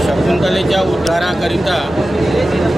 शकुंतलेच्या उद्धाराकरिता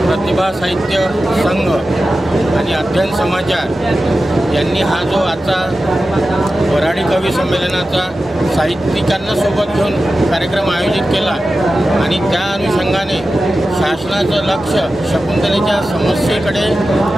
प्रतिभा साहित्य संघ आणि अध्ययन समाचार यांनी हा जो आजचा वराडी कवी संमेलनाचा साहित्यिकांना सोबत घेऊन कार्यक्रम आयोजित केला आणि त्या अनुषंगाने शासनाचं लक्ष शकुंतलेच्या समस्येकडे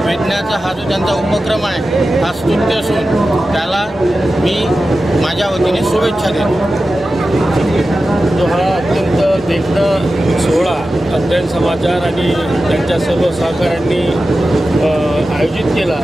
वेधण्याचा हा जो त्यांचा उपक्रम आहे हा स्तुत्य असून त्याला मी माझ्या वतीने शुभेच्छा देतो जो हा अत्यंत देखणा सोहळा अध्ययन समाचार आणि त्यांच्या सर्व सहकाऱ्यांनी आयोजित केला.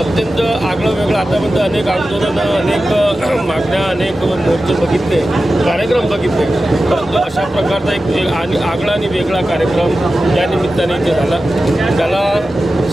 अत्यंत आगळं वेगळं आतापर्यंत अनेक आंदोलनं अनेक मागण्या अनेक मोर्चे बघितले कार्यक्रम बघितले. परंतु अशा प्रकारचा एक आणि आगळा आणि वेगळा कार्यक्रम या निमित्ताने इथे झाला. त्याला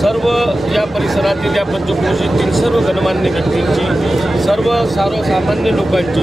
सर्व या परिसरातील या पंचक्रोशीतील सर्व गणमान्य व्यक्तींची सर्व सर्वसामान्य लोकांची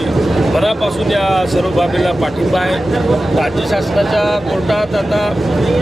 मनापासून या सर्व बाबीला पाठिंबा आहे. राज्य शासनाच्या कोर्टात आता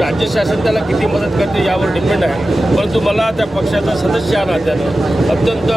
राज्य शासन त्याला किती मदत करते यावर डिपेंड आहे. परंतु मला त्या पक्षाचा सदस्य या नात्यानं अत्यंत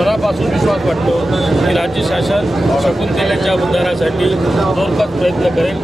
मनापासून विश्वास वाटतो की राज्य शासन शकुंतलेच्या उद्धारासाठी जोरदार प्रयत्न करेल.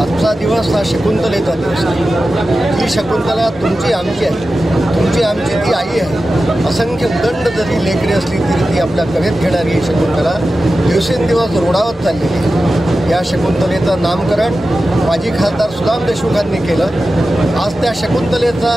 आजचा दिवस हा शकुंतलेचा दिवस आहे. ही शकुंतला तुमची आमची आहे. तुमची आमची ती आई आहे. असंख्य उदंड जरी लेकरी असली तरी ती आपल्या कवेत घेणारी ही शकुंतला दिवसेंदिवस रोडावत चाललेली या शकुंतलेचं नामकरण माजी खासदार सुदाम देशमुखांनी केलं. आज त्या शकुंतलेचा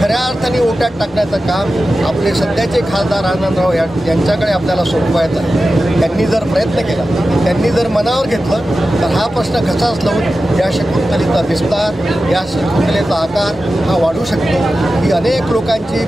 खऱ्या अर्थाने ओट्यात टाकण्याचं काम आपले सध्याचे खासदार आनंदराव या यांच्याकडे आपल्याला सोपवायचं त्यांनी जर प्रयत्न केला त्यांनी जर मनावर घेतलं तर हा प्रश्न घसाच लावून या शकुंतलेचा विस्तार या शकुंतलेचा आकार हा वाढू शकतो? ही अनेक लोकांची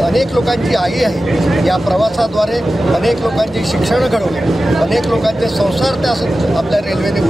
अनेक लोकांची आई आहे. या प्रवासाद्वारे अनेक लोकांची शिक्षण घडवले. अनेक लोकांचे संसार त्या आपल्या रेल्वेने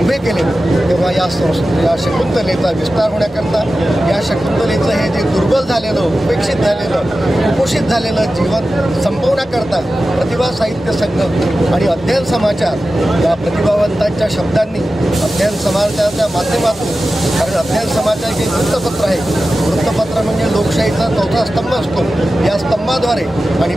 उभे केले. तेव्हा या संस या शकुंतलेचा विस्तार होण्याकरता या शकुंतलेचं हे जे दुर्बल झालेलं उपेक्षित झालेलं कुपोषित झालेलं जीवन संपवण्याकरता प्रतिभा साहित्य संघ आणि अध्ययन समाचार या प्रतिभावंतांच्या शब्दांनी अध्ययन समाजाच्या माध्यमातून कारण अध्ययन समाचार हे वृत्तपत्र आहे. वृत्तपत्र म्हणजे लोकशाहीचा चौथा स्तंभ असतो. या स्तंभाद्वारे आणि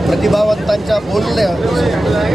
प्रतिभावंतांच्या बोलण्या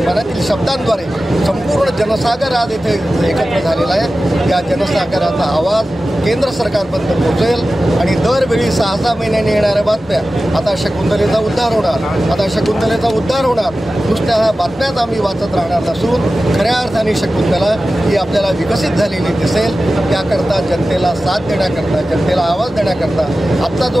मनातील शब्दांद्वारे संपूर्ण जनसागर आज येथे एकत्र झालेला आहे. या जनसागराचा आवाज केंद्र सरकारपर्यंत पोहोचेल आणि दरवेळी सहा सहा महिन्यांनी येणाऱ्या बातम्या आता शकुंतलेचा उद्धार होणार. आता शकुंतलेचा उद्धार होणार. नुसत्या ह्या बातम्याच आम्ही वाचत राहणार नसून खऱ्या अर्थाने शकुंतला ही आपल्याला विकसित झालेली दिसेल. त्याकरता जनतेला साथ देण्याकरता जनतेला आवाज देण्याकरता आत्ता जो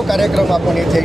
कार्यक्रम आपण इथे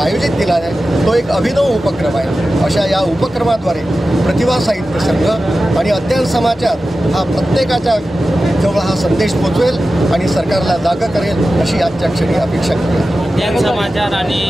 आयोजित केला आहे तो एक अभिनव उपक्रम आहे. अशा या उपक्रमाद्वारे प्रतिभा साहित्य संघ आणि अध्ययन समाचार हा प्रत्येकाच्या जवळ हा संदेश पोचवेल आणि सरकारला जागा करेल अशी आजच्या क्षणी अपेक्षा करतो अध्ययन समाचार आणि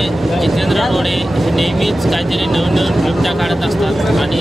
जितेंद्र डोळे हे नेहमीच काहीतरी नवीन नवीन युक्त्या काढत असतात आणि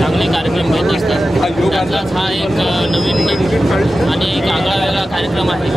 चांगले कार्यक्रम घेत असतात. त्यातलाच हा एक नवीन आणि एक आगळा वेगळा कार्यक्रम आहे.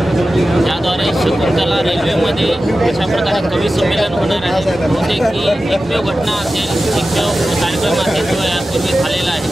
ज्याद्वारे शकुंतला रेल्वेमध्ये अशा प्रकारे कवी संमेलन होणार आहे. बहुतेक ही एकमेव घटना असेल एकमेव कार्यक्रम असेल जो यापूर्वी झालेला आहे.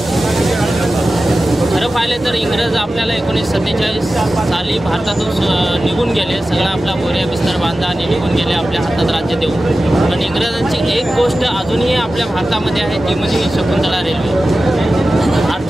खरं पाहिलं तर इंग्रज आपल्याला एकोणीसशे सत्तेचाळीस साली भारतातून निघून गेले. सगळा आपला बोऱ्या बिस्तर बांधा आणि निघून गेले आपल्या हातात राज्य देऊन. पण इंग्रजांची एक गोष्ट अजूनही आपल्या भारतामध्ये आहे ती म्हणजे शकुंतला रेल्वे.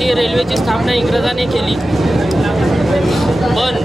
भारतीय रेल्वेची स्थापना इंग्रजांनी केली. पण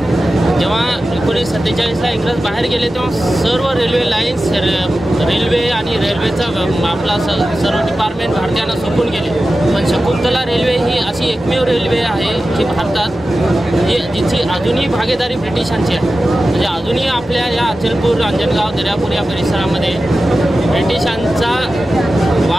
जेव्हा एकोणीसशे सत्तेचाळीसला इंग्रज बाहेर गेले तेव्हा सर्व रेल्वे लाईन्स रेल्वे आणि रेल्वेचा आपला स सर्व डिपार्टमेंट भारतीयांना सोपून गेले. पण शकुंतला रेल्वे ही अशी एकमेव रेल्वे आहे जी भारतात जी जिची अजूनही भागीदारी ब्रिटिशांची आहे. म्हणजे अजूनही आपल्या या अचलपूर अंजनगाव दर्यापूर या परिसरामध्ये ब्रिटिशांचा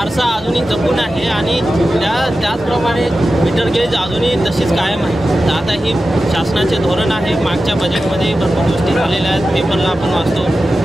वारसा अजूनही जपून आहे आणि त्या त्याचप्रमाणे मीटर गेज अजूनही तशीच कायम आहे. तर आता ही शासनाचे धोरण आहे मागच्या बजेटमध्ये भरपूर गोष्टी झालेल्या आहेत पेपरला आपण वाचतो.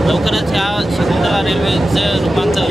लवकरच ह्या शकुंतला रेल्वेचं रूपांतर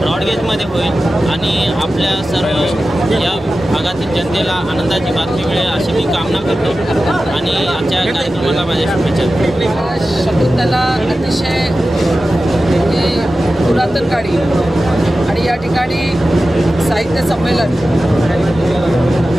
ब्रॉडगेजमध्ये होईल आणि आपल्या सर्व या भागातील जनतेला आनंदाची बातमी मिळेल अशी मी कामना करतो. आणि आजच्या कार्यक्रमाला माझ्या शुभेच्छा. शकुंतला अतिशय ही पुरातन काळी आणि या ठिकाणी साहित्य संमेलन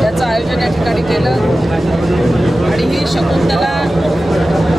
याचं आयोजन या ठिकाणी केलं. आणि ही शकुंतला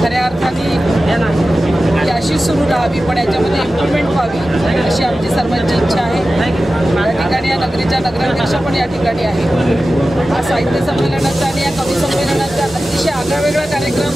खऱ्या अर्थाने ही अशी सुरू राहावी पण याच्यामध्ये इम्प्रुव्हमेंट व्हावी अशी आमची सर्वांची इच्छा आहे. या ठिकाणी या ठिकाणी आहे हा साहित्य संमेलनाचा आणि या कवी संमेलनाचा अतिशय आगळावेगळा कार्यक्रम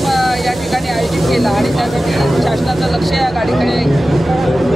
आयोजित केला आणि त्यासाठी शासनाचं लक्ष या गाडीकडे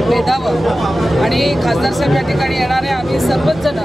वेधावं आणि खासदार साहेब या ठिकाणी येणारे आम्ही सर्वच जण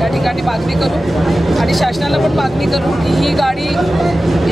या ठिकाणी मागणी करू आणि शासनाला पण मागणी करू की ही गाडी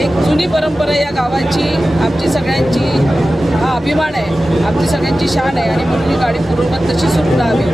एक जुनी परंपरा या गावाची आमची सगळ्यांची हा अभिमान आहे. आमची सगळ्यांची शान आहे आणि म्हणून ही गाडी पूर्ववत तशी सुरू राहावी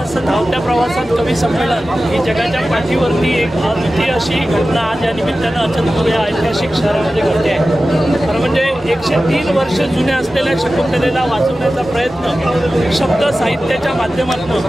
असं धावत्या प्रवासात कवी संमेलन ही जगाच्या पाठीवरती एक अद्वितीय अशी घटना आज या निमित्तानं अचलपूर या ऐतिहासिक शहरामध्ये घडते. आहे खरं म्हणजे एकशे तीन वर्ष जुन्या असलेल्या शकुंतलेला वाचवण्याचा प्रयत्न शब्द साहित्याच्या माध्यमातून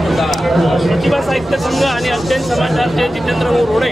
प्रतिभा साहित्य संघ आणि अध्ययन समाजाचे जितेंद्र रोडे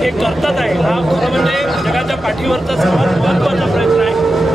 हे करतात आहे हा खरं म्हणजे जगाच्या पाठीवरचा सर्वात महत्त्वाचा प्रयत्न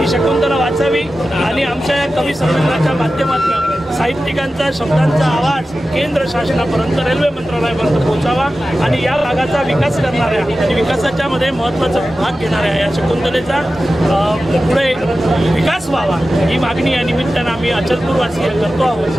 ही शकुंतला वाचावी आणि आमच्या या कवी संमेलनाच्या माध्यमातून साहित्यिकांचा शब्दांचा आवाज केंद्र शासनापर्यंत रेल्वे मंत्रालयापर्यंत पोहोचावा आणि या भागाचा विकास करणाऱ्या आणि विकासाच्या मध्ये महत्त्वाचा भाग घेणाऱ्या या शकुंतलेचा पुढे विकास व्हावा ही मागणी या निमित्तानं आम्ही अचलपूरवासीय करतो आहोत.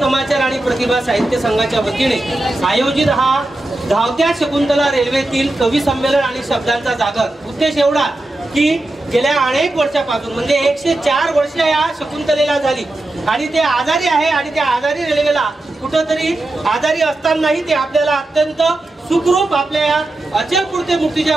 समाचार आणि प्रतिभा साहित्य संघाच्या वतीने आयोजित हा धावत्या शकुंतला रेल्वेतील कवी संमेलन आणि शब्दांचा जागर. उद्देश एवढा की गेल्या अनेक वर्षापासून म्हणजे एकशे चार वर्ष या शकुंतलेला झाली. आणि ते आजारी आहे आणि त्या आजारी रेल्वेला कुठंतरी आजारी असतानाही ते आपल्याला अत्यंत सुखरूप आपल्या या अचलपूर ते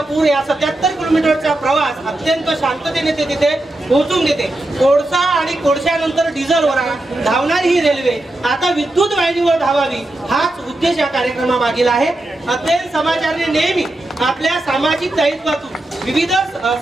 पूर या सत्याहत्तर किलोमीटरचा प्रवास अत्यंत शांततेने ते तिथे पोहोचून देते कोळसा आणि कोळशानंतर डिझेलवर धावणारी ही रेल्वे आता विद्युत वाहिनीवर धावावी हाच उद्देश या कार्यक्रमामागील आहे. अध्ययन समाजाने नेहमी आपल्या सामाजिक दायित्वातून विविध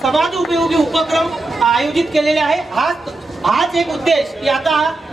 समाज उपयोगी उपक्रम आयोजित केलेले आहे. हाच हाच एक उद्देश की आता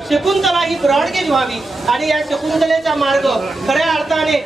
शकुंतला ही ब्रॉडगेज व्हावी आणि या शकुंतलेचा मार्ग खऱ्या अर्थाने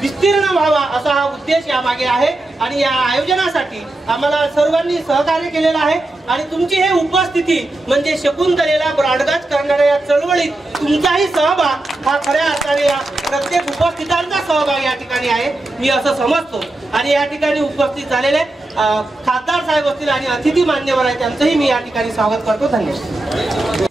विस्तीर्ण व्हावा असा हा उद्देश यामागे आहे. आणि या आयोजनासाठी आम्हाला सर्वांनी सहकार्य केलेलं आहे. आणि तुमची हे उपस्थिती म्हणजे शकुंतलेला ब्रॉडकास्ट करणाऱ्या या चळवळीत तुमचाही सहभाग हा खऱ्या अर्थाने या प्रत्येक उपस्थितांचा सहभाग या ठिकाणी आहे. मी असं समजतो. आणि या ठिकाणी उपस्थित झालेले खासदार साहेब असतील आणि अतिथी मान्यवर आहे त्यांचंही मी या ठिकाणी स्वागत करतो. धन्यवाद.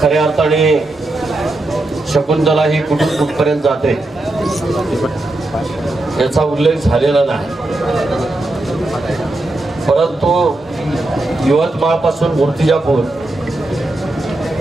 खऱ्या अर्थाने शकुंतला ही कुठून कुठपर्यंत जाते याचा उल्लेख झालेला नाही. परंतु यवतमाळपासून मूर्तिजापूर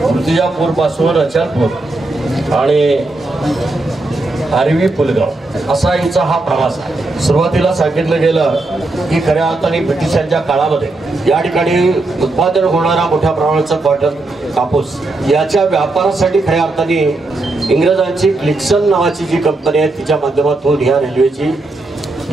मूर्तिजापूरपासून अचलपूर आणि आरवी पुलगाव असा यांचा हा प्रवास आहे. सुरुवातीला सांगितलं गेलं की खऱ्या अर्थाने ब्रिटिशांच्या काळामध्ये या ठिकाणी उत्पादन होणारा मोठ्या प्रमाणाचा कॉटन कापूस याच्या व्यापारासाठी खऱ्या अर्थाने इंग्रजांची क्लिक्सन नावाची जी कंपनी आहे तिच्या माध्यमातून ह्या रेल्वेची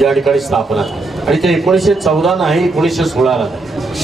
या ठिकाणी स्थापना आणि ते एकोणीसशे चौदा नाही एकोणीसशे सोळाला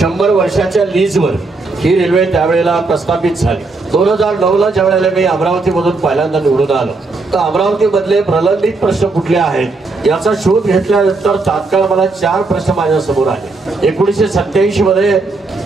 शंभर वर्षाच्या लीजवर ही रेल्वे त्यावेळेला प्रस्थापित झाली. दोन हजार नऊला ज्या वेळेला मी अमरावतीमधून पहिल्यांदा निवडून आलो तर अमरावतीमधले प्रलंबित प्रश्न कुठले आहेत याचा शोध घेतल्यानंतर तात्काळ मला चार प्रश्न माझ्यासमोर आले. एकोणीसशे सत्याऐंशी मध्ये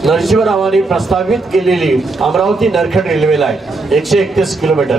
नरसिंहरावांनी प्रस्तावित केलेली अमरावती नरखेड रेल्वे लाईन एकशे एकतीस किलोमीटर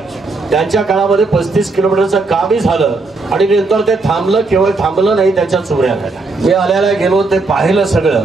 त्यांच्या काळामध्ये पस्तीस किलोमीटरचं कामही झालं आणि नंतर ते थांबलं केवळ थांबलं नाही त्याच्या चुऱ्या मी आल्याला गेलो ते पाहिलं सगळं.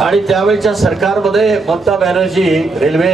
आणि त्यावेळच्या सरकारमध्ये ममता बॅनर्जी रेल्वे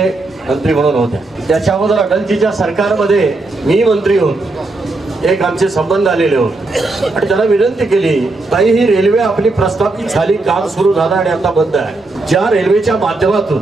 मंत्री म्हणून होत्या. त्याच्या अगोदर अटलजीच्या सरकारमध्ये मी मंत्री होत एक आमचे संबंध आलेले होते आणि त्याला विनंती केली ताई ही रेल्वे आपली प्रस्थापित झाली काम सुरू झालं आणि आता बंद आहे. ज्या रेल्वेच्या माध्यमातून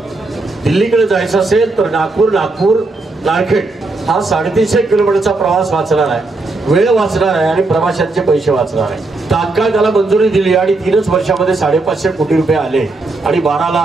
दिल्लीकडे जायचं असेल तर नागपूर नागपूर नारखेड हा साडेतीनशे किलोमीटरचा प्रवास वाचणार आहे. वेळ वाचणार आहे आणि प्रवाशांचे पैसे वाचणार आहे. तात्काळ त्याला मंजुरी दिली आणि तीनच वर्षामध्ये साडेपाचशे कोटी रुपये आले आणि बाराला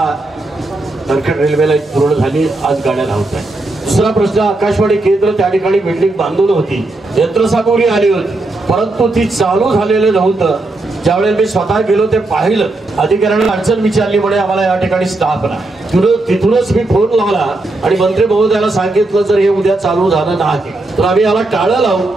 नरखेड रेल्वेला पूर्ण झाली आज गाड्या धावत आहेत. दुसरा प्रश्न आकाशवाणी केंद्र त्या ठिकाणी बिल्डिंग बांधून होती. यंत्रसामुग्री आली होती. परंतु ती चालू झालेलं नव्हतं. ज्यावेळेला मी स्वतः गेलो ते पाहिलं. अधिकाऱ्यांना अडचण विचारली म्हणे आम्हाला या ठिकाणी स्टाफ नाही. तिथूनच मी फोन लावला आणि मंत्री महोदयाला सांगितलं जर हे उद्या चालू झालं नाही तर आम्ही याला टाळं लावू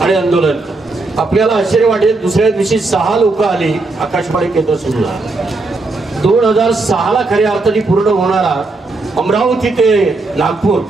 आणि आंदोलन आपल्याला आश्चर्य वाटेल दुसऱ्या दिवशी सहा लोक आली. आकाशवाणी केंद्र सुरू झालं. दोन हजार सहाला खऱ्या अर्थाने पूर्ण होणारा अमरावती ते नागपूर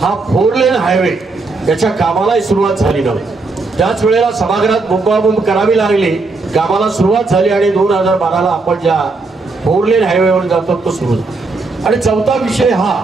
हा फोर लेन हायवे याच्या कामालाही सुरुवात झाली नव्हती त्याच वेळेला सभागृहात बुंबाबुंब करावी लागली कामाला सुरुवात झाली आणि दोन हजार बाराला आपण ज्या फोर लेन हायवेवर जातो तो सुरू झाला. आणि चौथा विषय हा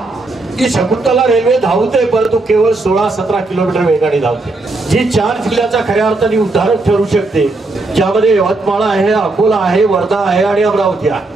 की शकुंतला रेल्वे धावते परंतु केवळ सोळा सतरा किलोमीटर वेगाने धावते. जी चार जिल्ह्याचा खऱ्या अर्थाने उद्धारक ठरू शकते ज्यामध्ये यवतमाळ आहे अकोला आहे वर्धा आहे आणि अमरावती आहे.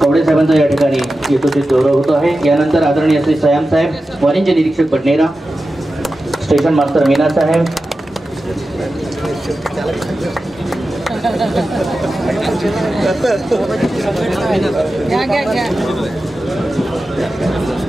कवडे साहेबांचा या ठिकाणी यथोचित गौरव होतो आहे. यानंतर आदरणीय श्री सयाम साहेब वाणिज्य निरीक्षक बडनेरा स्टेशन मास्तर मीना साहेब.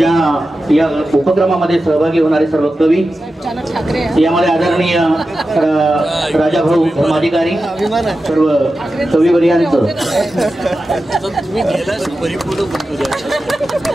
या या उपक्रमामध्ये सहभागी होणारे सर्व कवी यामध्ये आदरणीय राजा भाऊ धर्माधिकारी सर्व कविवर्यांचं.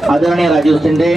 आदरणीय राजीव शिंदे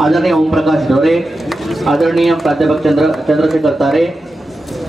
आदरणीय ओमप्रकाश ढोरे आदरणीय प्राध्यापक चंद्र चंद्रशेखर तारे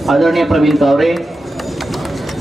आदरणीय प्रवीण कावरे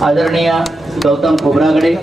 आदरणीय गौतम खोबरागडे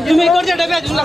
तुम्ही इकडच्या डब्यात घेऊन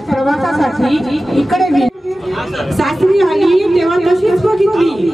प्रवासासाठी इकडे सासरी आली तेव्हा तशीच बघितली.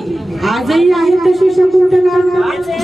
आजही आहे तशी शकुंतला.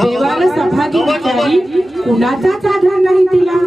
देवाला सफागी विचारी कुणाचाच आधार नाही तिला.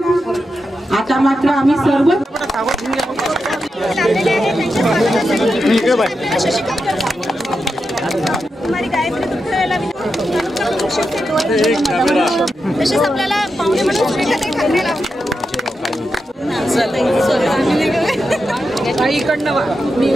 आता मात्र आम्ही सर्व तसेच आपल्याला पाहुणे म्हणून मी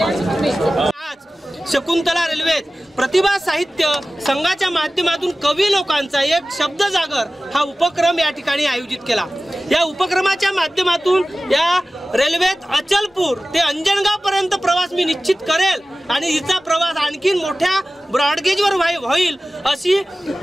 आज शकुंतला रेल्वेत प्रतिभा साहित्य संघाच्या माध्यमातून कवी लोकांचा एक शब्द जागर हा उपक्रम या ठिकाणी आयोजित केला. या उपक्रमाच्या माध्यमातून या रेल्वेत अचलपूर ते अंजनगाव पर्यंत प्रवास मी निश्चित करेल. आणि हिचा प्रवास आणखीन मोठ्या ब्रॉडगेजवर व्हाई होईल अशी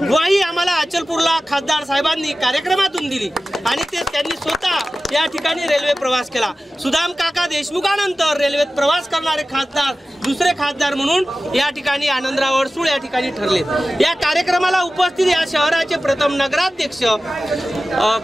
ग्वाही आम्हाला अचलपूरला खासदार साहेबांनी कार्यक्रमातून दिली. आणि ते त्यांनी स्वतः या ठिकाणी रेल्वे प्रवास केला. सुदाम काका देशमुखानंतर रेल्वेत प्रवास करणारे खासदार दुसरे खासदार म्हणून या ठिकाणी आनंदराव अडसूळ या ठिकाणी ठरले. या कार्यक्रमाला उपस्थित या शहराचे प्रथम नगराध्यक्ष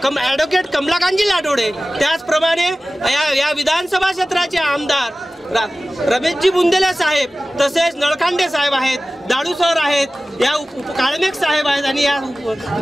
कम ॲडव्होकेट कमलाकांजी लाडोडे त्याचप्रमाणे या या विधानसभा क्षेत्राचे आमदार रा- रमेशजी बुंदेला साहेब तसेच नळखांडे साहेब आहेत दाडू सर आहेत या उप काळमेघ साहेब आहेत आणि या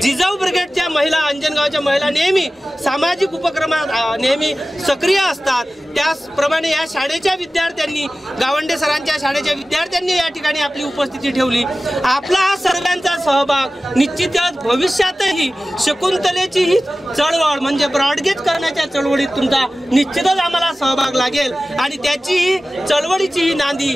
जिजाऊ ब्रिगेडच्या महिला अंजनगावच्या महिला नेहमी सामाजिक उपक्रमात नेहमी सक्रिय असतात. त्याचप्रमाणे या शाळेच्या विद्यार्थ्यांनी गावंडे सरांच्या शाळेच्या विद्यार्थ्यांनी या ठिकाणी आपली उपस्थिती ठेवली. आपला हा सर्वांचा सहभाग निश्चितच भविष्यातही शकुंतलेची ही चळवळ म्हणजे ब्रॉडगेज करण्याच्या चळवळीत तुमचा निश्चितच आम्हाला सहभाग लागेल आणि त्याची ही चळवळीची ही नांदी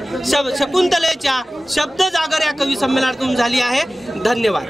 शब शकुंतलेच्या शब्द जागर या कवी संमेलनातून झाली आहे. धन्यवाद.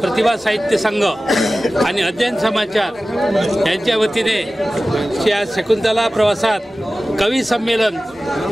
प्रतिभा साहित्य संघ आणि अध्ययन समाचार यांच्या वतीने या शकुंतला प्रवासात कवी संमेलन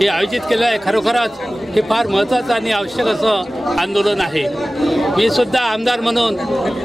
हे आयोजित केलं आहे. खरोखरच हे फार महत्त्वाचं आणि आवश्यक असं आंदोलन आहे. मी सुद्धा आमदार म्हणून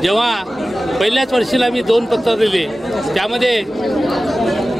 जेव्हा पहिल्याच वर्षीला मी दोन पत्र दिले त्यामध्ये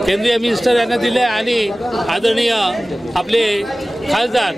केंद्रीय मिनिस्टर यांना दिले आणि आदरणीय आपले खासदार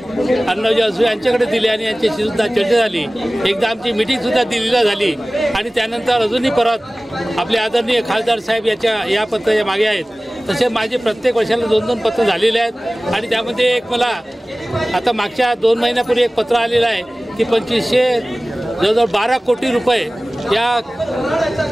अण्णाजी असू यांच्याकडे दिले आणि यांच्याशी सुद्धा चर्चा झाली. एकदा आमची मिटिंगसुद्धा दिल्लीला झाली आणि त्यानंतर अजूनही परत आपले आदरणीय खासदार साहेब याच्या या पत्राच्या मागे आहेत. तसे माझे प्रत्येक वर्षाला दोन दोन पत्र झालेले आहेत आणि त्यामध्ये एक मला आता मागच्या दोन महिन्यापूर्वी एक पत्र आलेलं आहे की पंचवीसशे जवळजवळ बारा कोटी रुपये या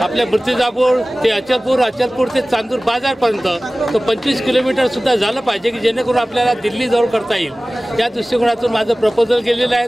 आपल्या मूर्तिजापूर ते अचलपूर अचलपूर ते चांदूर बाजारपर्यंत तो पंचवीस किलोमीटरसुद्धा झालं पाहिजे की जेणेकरून आपल्याला दिल्लीजवळ करता येईल. या दृष्टिकोनातून माझं प्रपोजल केलेलं आहे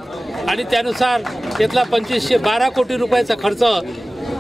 आणि त्यानुसार त्यातला पंचवीसशे बारा कोटी रुपयाचा खर्च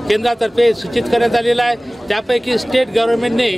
केंद्रातर्फे सूचित करण्यात आलेला आहे. त्यापैकी स्टेट गव्हर्नमेंटने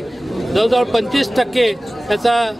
जवळजवळ पंचवीस टक्के त्याचा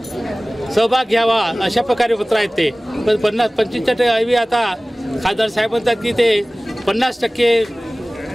सहभाग घ्यावा अशा प्रकारे पत्र आहेत ते. पण पन्नास पंचवीस टक्के ऐवजी आता खासदार साहेब म्हणतात की ते पन्नास टक्के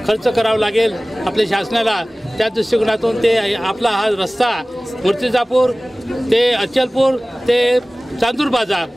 खर्च करावा लागेल आपल्या शासनाला. त्या दृष्टिकोनातून ते आपला हा रस्ता मूर्तिजापूर ते अचलपूर ते चांदूर बाजार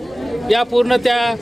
या पूर्ण त्या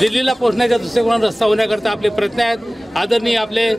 दिल्लीला पोहोचण्याच्या दृष्टिकोनातून रस्ता होण्याकरता आपले प्रयत्न आहेत. आदरणीय आपले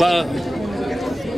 ब-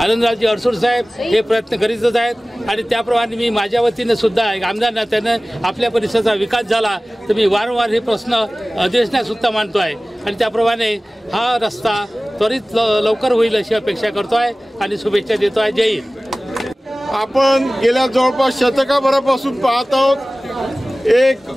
आनंदरावजी अडसूळ साहेब हे प्रयत्न करीतच आहेत. आणि त्याप्रमाणे मी माझ्या वतीनं सुद्धा एक आमदार नात्यानं आपल्या परिसराचा विकास झाला तर मी वारंवार हे प्रश्न अधिवेशनात मानतो मांडतो आहे आणि त्याप्रमाणे हा रस्ता त्वरित ल- लवकर होईल अशी अपेक्षा करतो आहे आणि शुभेच्छा देतो आहे जय आपण गेल्या जवळपास शतकाभरापासून पाहत आहोत एक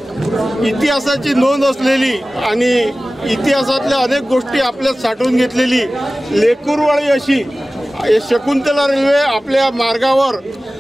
इतिहासाची नोंद असलेली आणि इतिहासातल्या अनेक गोष्टी आपल्यात साठवून घेतलेली लेकूरवाळी अशी हे शकुंतला रेल्वे आपल्या मार्गावर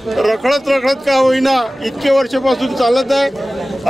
रखडत रखडत का होईना इतके वर्षापासून चालत आहे.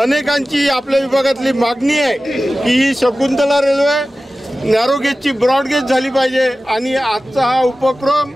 अनेकांची आपल्या विभागातली मागणी आहे की ही शकुंतला रेल्वे नॅरोगेजची ब्रॉडगेज झाली पाहिजे आणि आजचा हा उपक्रम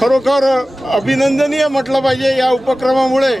खरोखर अभिनंदनीय म्हटलं पाहिजे. या उपक्रमामुळे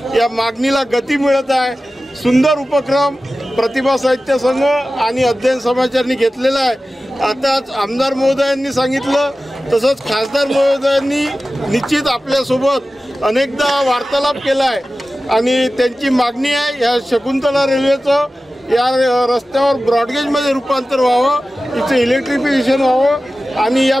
या मागणीला गती मिळत आहे. सुंदर उपक्रम प्रतिभा साहित्य संघ आणि अध्ययन समाचारनी घेतलेला आहे. आताच आमदार महोदयांनी सांगितलं तसंच खासदार महोदयांनी निश्चित आपल्यासोबत अनेकदा वार्तालाप केला आहे आणि त्यांची मागणी आहे या शकुंतला रेल्वेचं या रस्त्यावर ब्रॉडगेजमध्ये रूपांतर व्हावं इथं इलेक्ट्रिफिकेशन व्हावं आणि या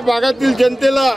भागातील जनतेला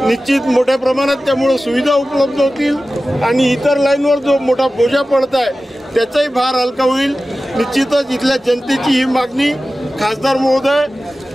निश्चित मोठ्या प्रमाणात त्यामुळं सुविधा उपलब्ध होतील आणि इतर लाईनवर जो मोठा बोजा पडत आहे त्याचाही भार हलका होईल. निश्चितच इथल्या जनतेची ही मागणी खासदार महोदय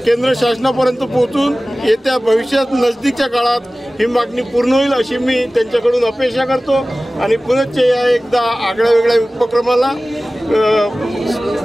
केंद्र शासनापर्यंत पोहोचून येत्या भविष्यात नजदीकच्या काळात ही मागणी पूर्ण होईल अशी मी त्यांच्याकडून अपेक्षा करतो. आणि पुनश्च या एकदा आगळ्या वेगळ्या उपक्रमाला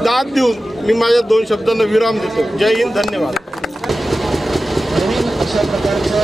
दाद देऊन मी माझ्या दोन शब्दांना विराम देतो. जय हिंद धन्यवाद. अशा प्रकारचं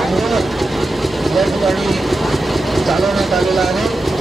आंदोलन या ठिकाणी चालवण्यात आलेलं आहे.